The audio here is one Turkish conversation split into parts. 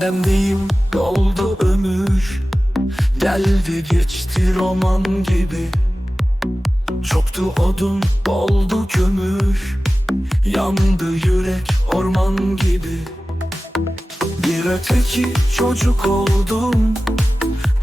Demdeyim doldu ömür. Geldi geçti roman gibi. Çoktu odun oldu kömür. Yandı yürek orman gibi. Bir öteki çocuk oldum.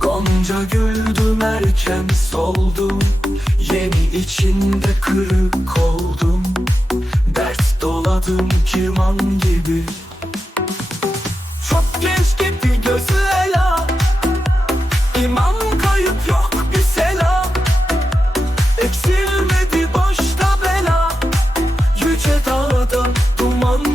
Gonca güldüm erken soldum. Yeni içinde kırık oldum. Dert doladım kirman gibi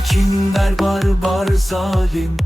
Gövdekinler barbar zalim?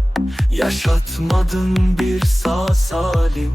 Yaşatmadın bir sağ salim.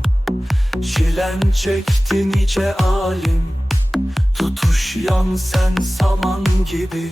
Çilen çekti nice alim. Tutuş yan sen saman gibi.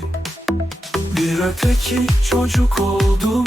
Bir öteki çocuk oldum.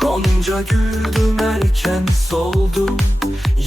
Gonca güldüm erken soldum.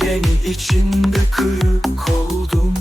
Yeni içinde kırık oldum.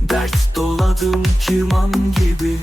Dert doladım kirman gibi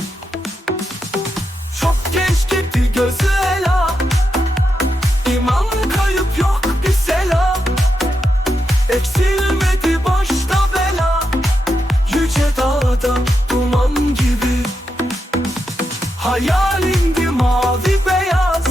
Hayalimdi mavi beyaz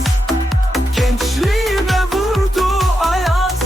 Gençliğime vurdu ayaz.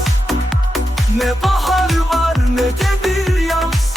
Ne bahar var ne de bir yaz.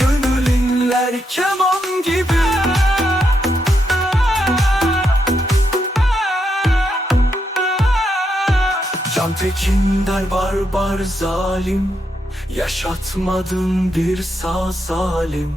Gönül inler keman gibi. Can Tekin'der barbar zalim. Yaşatmadın bir sağ salim.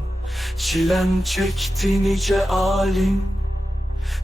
Çilen çekti nice alim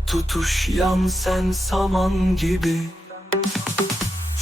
Tutuş yan sen saman gibi.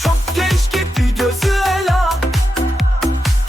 Çok genç gibi gözü ela.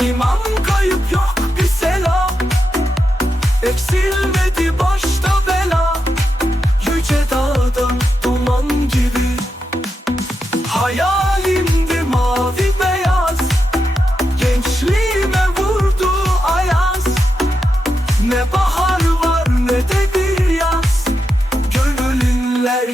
İman kayıp yok bir selam Eksilmedi başta bela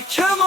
come on.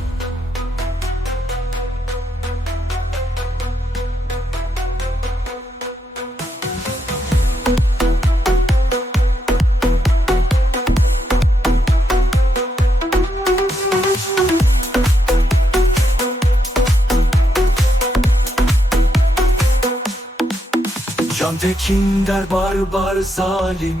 Göndekin der barbar zalim.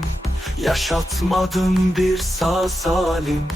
Yaşatmadın bir sağ salim.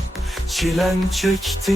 Çilen çekti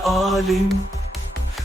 alim.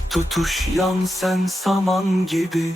Tutuş yan sen saman gibi.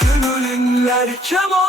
Gönülün lerkem